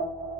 you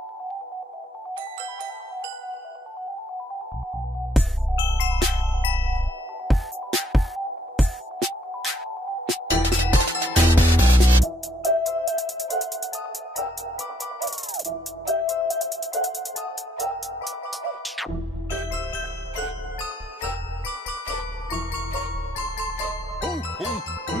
um